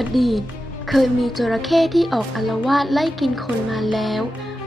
อดีต เคยมีจระเข้ที่ออกอาลวาดไล่กินคนมาแล้ว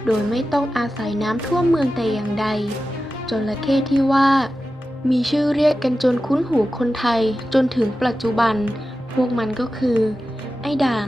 โดยไม่ต้องอาศัยน้ำท่วมเมืองแต่อย่างใด จระเข้ที่ว่า มีชื่อเรียกกันจนคุ้นหูคนไทยจนถึงปัจจุบัน พวกมันก็คือ ไอ้ด่าง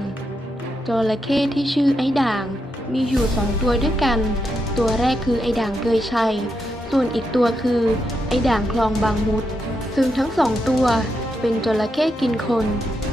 จระเข้ที่ชื่อไอ้ด่าง มีอยู่สองตัวด้วยกัน ตัวแรกคือไอ้ด่างเกยชัย ส่วนอีกตัวคือ ไอ้ด่างคลองบางมุด ซึ่งทั้งสองตัวเป็นจระเข้กินคน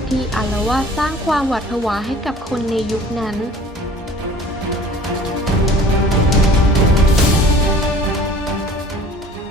ที่อาละวาดสร้างความหวาดผวาให้กับคนในยุคนั้น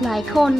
หลายคน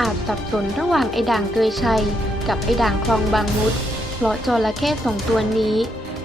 อาจสับสนระหว่างไอด่างเกยชัย กับไอด่างคลองบางมุด เพราะจระเข้สองตัวนี้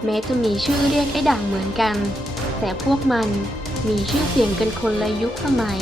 แม้จะมีชื่อเรียกไอด่างเหมือนกัน แต่พวกมันมีชื่อเสียงกันคนละยุคสมัย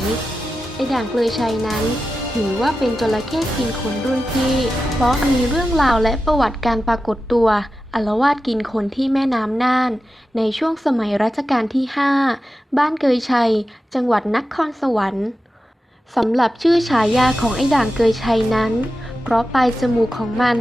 ไอด่างเกยชัยนั้น ถือว่าเป็นจระเข้กินคนรุ่นพี่ เพราะมีเรื่องราวและประวัติการปรากฏตัวอารวาสกินคนที่แม่น้ำน่าน ในช่วงสมัยรัชกาลที่ 5 บ้านเกยชัย จังหวัดนครสวรรค์สำหรับชื่อฉายาของไอ้ด่างเกยชัยนั้น เพราะปลายจมูกของมัน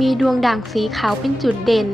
มีดวงด่างสีขาวเป็นจุดเด่น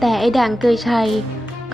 แต่ไอ้ด่างเกยชัย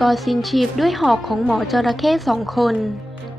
ก็สิ้นชีพด้วยหอกของหมอจระเข้สองคน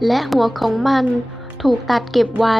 และหัวของมันถูกตัดเก็บไว้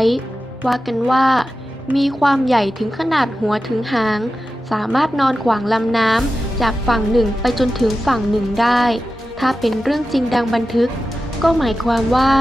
ว่ากันว่า มีความใหญ่ถึงขนาดหัวถึงหาง สามารถนอนขวางลำน้ำจากฝั่งหนึ่งไปจนถึงฝั่งหนึ่งได้ ถ้าเป็นเรื่องจริงดังบันทึก ก็หมายความว่า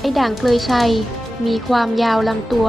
ไอ้ด่างเกลยชัย มีความยาวลำตัว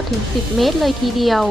9-10 เมตรเลยทีเดียว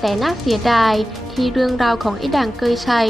แต่น่าเสียดายที่เรื่องราวของไอ้ด่างเกยชัย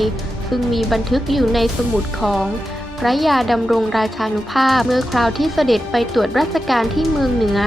ซึ่งมีบันทึกอยู่ในสมุดของพระยาดำรงราชานุภาพเมื่อคราวที่เสด็จไปตรวจราชการที่เมืองเหนือ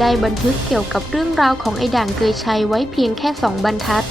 ได้บันทึกเกี่ยวกับเรื่องราวของไอด่างเกยชัยไว้เพียงแค่สองบรรทัด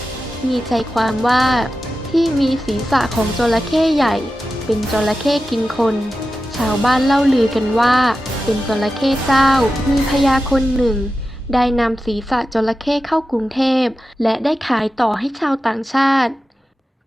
มีใจความว่าที่มีศีรษะของจระเข้ใหญ่ เป็นจระเข้กินคน ชาวบ้านเล่าลือกันว่า เป็นจระเข้เจ้า มีพญาคนหนึ่ง ได้นำศีรษะจระเข้เข้ากรุงเทพ และได้ขายต่อให้ชาวต่างชาติ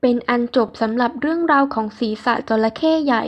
เป็นอันจบสำหรับเรื่องราวของศีรษะจระเข้ใหญ่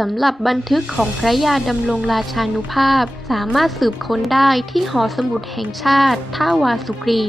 สำหรับบันทึกของพระยาดำรงราชานุภาพ สามารถสืบค้นได้ที่หอสมุดแห่งชาติ ท่าวาสุกรี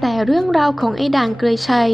แต่เรื่องราวของไอ้ด่างเกยชัย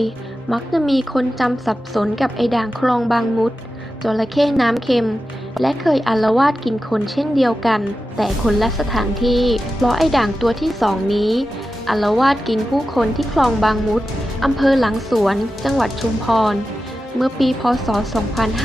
มักจะมีคนจำสับสนกับไอ้ด่างคลองบางมุดจระเข้น้ำเค็ม และเคยอาลวาดกินคนเช่นเดียวกัน แต่คนละสถานที่ เพราะไอ้ด่างตัวที่สองนี้ อาลวาดกินผู้คนที่คลองบางมุดอำเภอหลังสวน จังหวัดชุมพร เมื่อปีพศ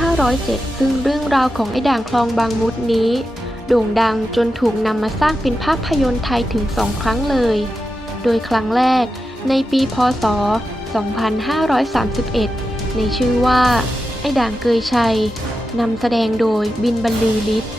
2507 ซึ่งเรื่องราวของไอ้ด่างคลองบางมุดนี้ โด่งดังจนถูกนำมาสร้างเป็นภาพยนตร์ไทยถึงสองครั้งเลย โดยครั้งแรกในปีพศ 2531 ในชื่อว่า ไอ้ด่างเกยชัย นำแสดงโดยบินบรรลือฤทธิ์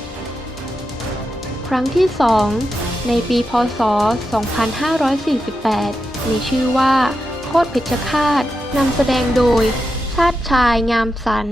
ครั้งที่ 2 ในปีพศ 2548 มีชื่อว่าโคตรเพชฌฆาตนำแสดงโดย ชาติชายงามสัน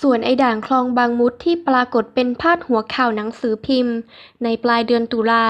ส่วนไอด่างคลองบางมุดที่ปรากฏเป็นพาดหัวข่าวหนังสือพิมพ์ ในปลายเดือนตุลา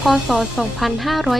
พศ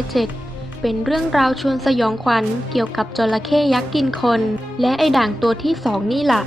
2507 เป็นเรื่องราวชวนสยองขวัญเกี่ยวกับจระเข้ยักษ์กินคน และไอด่างตัวที่สองนี่แหละ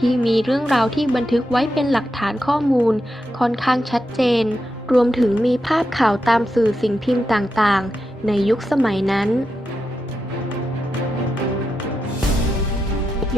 ที่มีเรื่องราวที่บันทึกไว้เป็นหลักฐานข้อมูล ค่อนข้างชัดเจน รวมถึงมีภาพข่าวตามสื่อสิ่งพิมพ์ต่างๆ ในยุคสมัยนั้น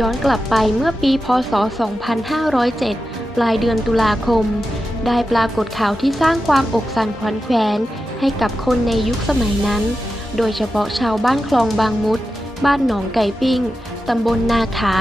ย้อนกลับไปเมื่อปี พศ 2507 ปลายเดือนตุลาคม ได้ปรากฏข่าวที่สร้างความอกสั่นขวัญแขวนให้กับคนในยุคสมัยนั้น โดยเฉพาะชาวบ้านคลองบางมุด บ้านหนองไก่ปิ้ง ตำบลนาขา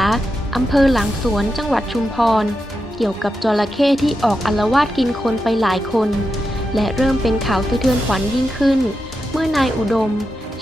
อำเภอหลังสวนจังหวัดชุมพร เกี่ยวกับจระเข้ที่ออกอลวาดกินคนไปหลายคน และเริ่มเป็นข่าวสะเทือนขวัญยิ่งขึ้น เมื่อนายอุดม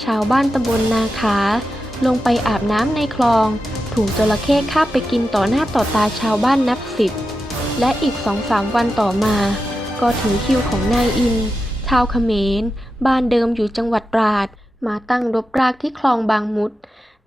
ชาวบ้านตำบลนาขา ลงไปอาบน้ำในคลอง ถูกจระเข้คาบไปกินต่อหน้าต่อตาชาวบ้านนับสิบ และอีกสองสามวันต่อมา ก็ถึงคิวของนายอิน ชาวเขมร บ้านเดิมอยู่จังหวัดตราด มาตั้งรบรากที่คลองบางมุด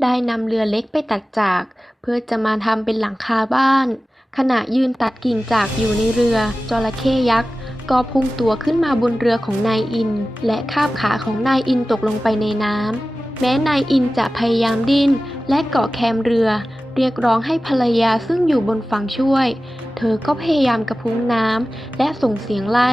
ได้นำเรือเล็กไปตัดจาก เพื่อจะมาทำเป็นหลังคาบ้าน ขณะยืนตัดกิ่งจากอยู่ในเรือ จระเข้ยักษ์ก็พุ่งตัวขึ้นมาบนเรือของนายอิน และคาบขาของนายอินตกลงไปในน้ำแม้นายอินจะพยายามดิ้นและเกาะแคมเรือ เรียกร้องให้ภรรยาซึ่งอยู่บนฝั่งช่วย เธอก็พยายามกระพุ้งน้ำและส่งเสียงไล่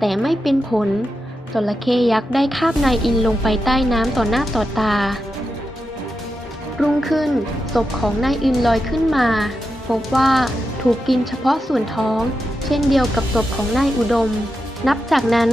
แต่ไม่เป็นผลจระเข้ยักษ์ได้คาบนายอินลงไปใต้น้ำต่อหน้าต่อตา รุ่งขึ้น ศพของนายอินลอยขึ้นมา พบว่าถูกกินเฉพาะส่วนท้อง เช่นเดียวกับศพของนายอุดม นับจากนั้น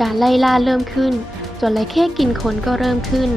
การไล่ล่าเริ่มขึ้นจระเข้กินคนก็เริ่มขึ้น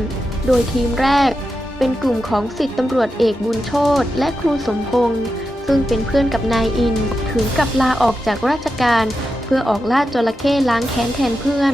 โดยทีมแรก เป็นกลุ่มของสิทธิตำรวจเอกบุญโชตและครูสมพงษ์ซึ่งเป็นเพื่อนกับนายอิน ถึงกับลาออกจากราชการเพื่อออกล่าจระเข้ล้างแค้นแทนเพื่อน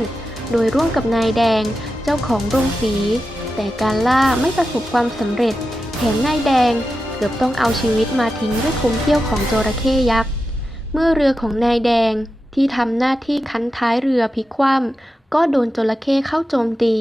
โดยร่วมกับนายแดง เจ้าของโรงสี แต่การล่าไม่ประสบความสำเร็จ แถมนายแดง เกือบต้องเอาชีวิตมาทิ้งด้วยคมเขี้ยวของจระเข้ยักษ์ เมื่อเรือของนายแดงที่ทำหน้าที่คันท้ายเรือพลิกคว่ำก็โดนจระเข้เข้าโจมตี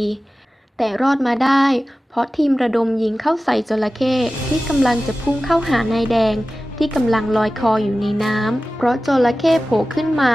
แต่รอดมาได้ เพราะทีมระดมยิงเข้าใส่จระเข้ที่กำลังจะพุ่งเข้าหานายแดงที่กำลังลอยคออยู่ในน้ำ เพราะจระเข้โผล่ขึ้นมา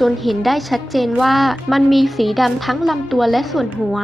จนเห็นได้ชัดเจนว่ามันมีสีดำทั้งลำตัวและส่วนหัว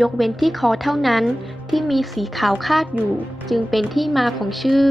ยกเว้นที่คอเท่านั้นที่มีสีขาวคาดอยู่ จึงเป็นที่มาของชื่อ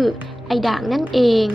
ไอด่างนั่นเอง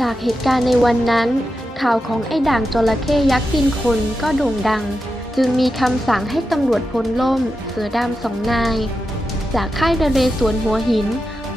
จากเหตุการณ์ในวันนั้น ข่าวของไอ้ด่างจระเข้ยักษ์กินคนก็โด่งดัง จึงมีคำสั่งให้ตำรวจพลล่ม เสือดำสองนาย จากค่ายนเรศวรหัวหิน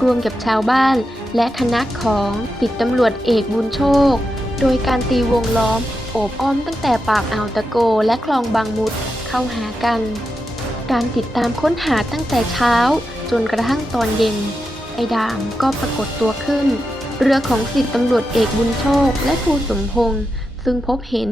รวมกับชาวบ้าน และคณะของติดตำรวจเอกบุญโชค โดยการตีวงล้อมโอบอ้อมตั้งแต่ปากอ่าวตะโกและคลองบางมุดเข้าหากัน การติดตามค้นหาตั้งแต่เช้า จนกระทั่งตอนเย็น ไอ้ดางก็ปรากฏตัวขึ้น เรือของสิทธิตำรวจเอกบุญโชคและครูสมพงษ์ซึ่งพบเห็น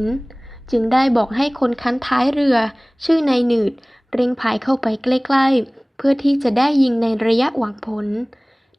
จึงได้บอกให้คนคันท้ายเรือ ชื่อนายหนืดเร่งพายเข้าไปใกล้ ๆ เพื่อที่จะได้ยิงในระยะหวังผล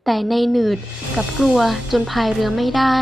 แต่ในหนืดกับกลัวจนพายเรือไม่ได้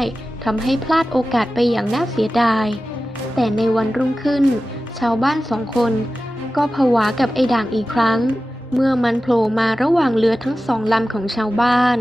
ทำให้พลาดโอกาสไปอย่างน่าเสียดาย แต่ในวันรุ่งขึ้น ชาวบ้านสองคน ก็ผวากับไอ้ด่างอีกครั้ง เมื่อมันโผล่มาระหว่างเรือทั้งสองลำของชาวบ้าน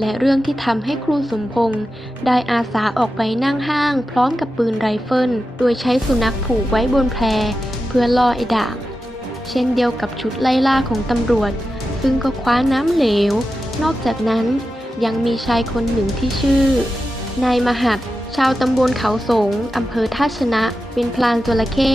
และเรื่องที่ทำให้ครูสมพงษ์ได้อาสาออกไปนั่งห้าง พร้อมกับปืนไรเฟิล โดยใช้สุนัขผูกไว้บนแพเพื่อล่อไอ้ด่าง เช่นเดียวกับชุดไล่ล่าของตำรวจ ซึ่งก็คว้าน้ำเหลว นอกจากนั้นยังมีชายคนหนึ่งที่ชื่อ นายมหัดชาวตำบลเขาสงอำเภอท่าชนะ เป็นพลานจระเข้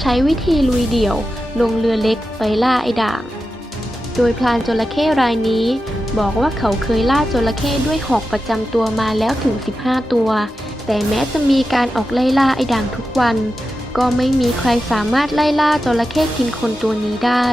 ใช้วิธีลุยเดี่ยว ลงเรือเล็กไปล่าไอ้ด่าง โดยพลานจระเข้รายนี้ บอกว่าเขาเคยล่าจระเข้ด้วยหอกประจำตัวมาแล้วถึง 15 ตัว แต่แม้จะมีการออกไล่ล่าไอ้ด่างทุกวัน ก็ไม่มีใครสามารถไล่ล่าจระเข้กินคนตัวนี้ได้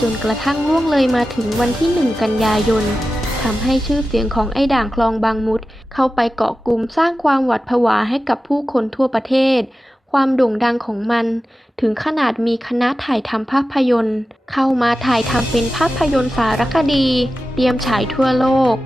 จนกระทั่งล่วงเลยมาถึงวันที่ 1 กันยายนำให้ชื่อเสียงของไอ้ด่างคลองบางมุดเข้าไปเกาะกลุ่มสร้างความหวาดผวาให้กับผู้คนทั่วประเทศ ความโด่งดังของมัน ถึงขนาดมีคณะถ่ายทำภาพยนตร์ เข้ามาถ่ายทำเป็นภาพยนตร์สารคดี เตรียมฉายทั่วโลก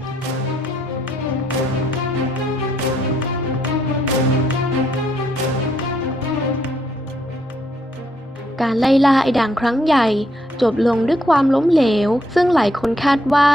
การไล่ล่าไอ้ด่างครั้งใหญ่ จบลงด้วยความล้มเหลว ซึ่งหลายคนคาดว่า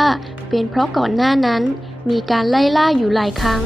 เป็นเพราะก่อนหน้านั้น มีการไล่ล่าอยู่หลายครั้ง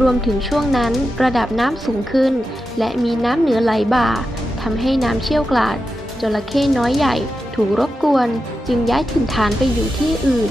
รวมถึงช่วงนั้นระดับน้ำสูงขึ้น และมีน้ำเหนือไหลบ่าทำให้น้ำเชี่ยวกราดจระเข้น้อยใหญ่ถูกรบกวน จึงย้ายถิ่นฐานไปอยู่ที่อื่น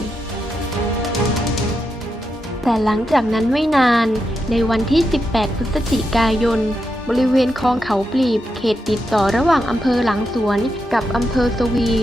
แต่หลังจากนั้นไม่นาน ในวันที่ 18 พฤศจิกายน บริเวณคลองเขาปลีบ เขตติดต่อระหว่างอำเภอหลังสวนกับอำเภอสวี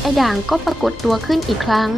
ไอด่างก็ปรากฏตัวขึ้นอีกครั้ง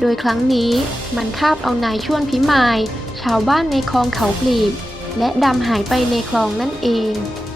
โดยครั้งนี้มันคาบเอานายชวนพิมายชาวบ้านในคลองเขาปลีบ และดำหายไปในคลองนั่นเอง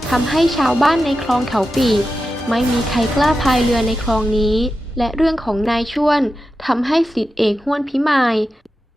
ทำให้ชาวบ้านในคลองเขาปลีบ ไม่มีใครกล้าพายเรือในคลองนี้ และเรื่องของนายชวนทำให้สิทธิเอกห้วนพิมาย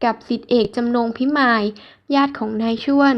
กับสิทธิเอกจำนงพิมาย ญาติของนายชวน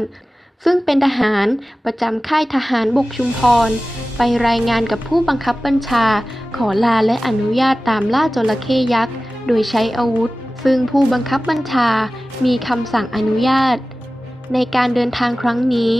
ซึ่งเป็นทหารประจำค่ายทหารบกชุมพร ไปรายงานกับผู้บังคับบัญชา ขอลาและอนุญาตตามล่าจระเข้ยักษ์ โดยใช้อาวุธ ซึ่งผู้บังคับบัญชามีคำสั่งอนุญาต ในการเดินทางครั้งนี้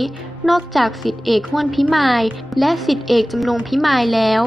นอกจากสิทธิเอกห้วนพิมายและสิทธิเอกจำนงพิมายแล้ว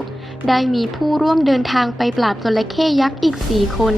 ได้มีผู้ร่วมเดินทางไปปราบจระเข้ยักษ์อีกสี่คน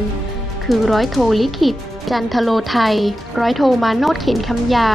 คือร้อยโทลิขิต จันทโลไทย ร้อยโทมาโนดเข็นคำยา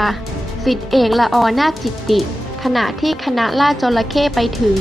สิทธิเอกละออนาจิตติ ขณะที่คณะล่าจระเข้ไปถึง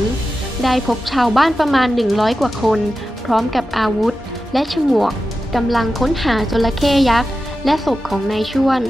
ได้พบชาวบ้านประมาณ 100 กว่าคน พร้อมกับอาวุธ และฉมวกกำลังค้นหาจระเข้ยักษ์และศพของนายชวน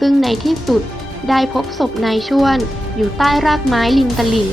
ซึ่งในที่สุดได้พบศพนายชวน อยู่ใต้รากไม้ริมตลิ่ง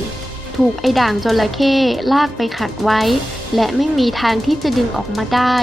ถูกไอด่างจระเข้ลากไปขัดไว้ และไม่มีทางที่จะดึงออกมาได้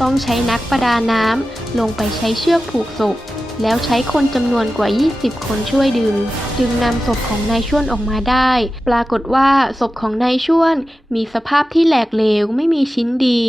ต้องใช้นักประดาน้ำลงไปใช้เชือกผูกศพ แล้วใช้คนจำนวนกว่า 20 คนช่วยดึง จึงนำศพของนายช่วนออกมาได้ ปรากฏว่าศพของนายช่วนมีสภาพที่แหลกเหลวไม่มีชิ้นดี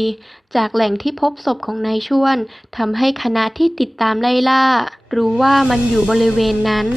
จากแหล่งที่พบศพของนายชวนทำให้คณะที่ติดตามไล่ล่า รู้ว่ามันอยู่บริเวณนั้น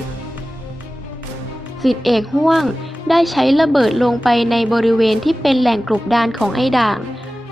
สิทธิเอกห่วงได้ใช้ระเบิดลงไปในบริเวณที่เป็นแหล่งกลบดานของไอ้ด่าง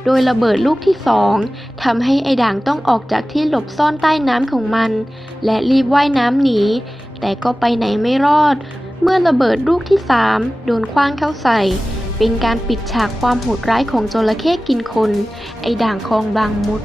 โดยระเบิดลูกที่สองทำให้ไอ้ด่างต้องออกจากที่หลบซ่อนใต้น้ำของมัน และรีบว่ายน้ำหนี แต่ก็ไปไหนไม่รอด เมื่อระเบิดลูกที่สามโดนคว้างเข้าใส่ เป็นการปิดฉากความโหดร้ายของจระเข้กินคน ไอด่างคลองบางมุด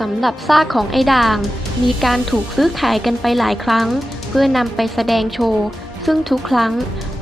สำหรับซากของไอด่าง มีการถูกซื้อขายกันไปหลายครั้ง เพื่อนำไปแสดงโชว์ ซึ่งทุกครั้ง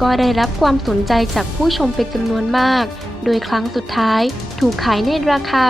ก็ได้รับความสนใจจากผู้ชมเป็นจำนวนมาก โดยครั้งสุดท้ายถูกขายในราคา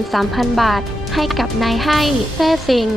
23,000 บาท ให้กับนายให้แซ่เซิง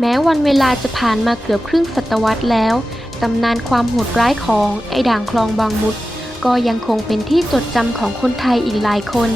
แม้วันเวลาจะผ่านมาเกือบครึ่งศตวรรษแล้ว ตำนานความโหดร้ายของไอ้ด่างคลองบางมุด ก็ยังคงเป็นที่จดจำของคนไทยอีกหลายคน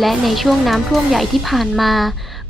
และในช่วงน้ำท่วมใหญ่ที่ผ่านมา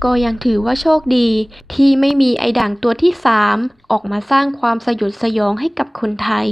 ก็ยังถือว่าโชคดี ที่ไม่มีไอ้ด่างตัวที่สามออกมาสร้างความสยดสยองให้กับคนไทย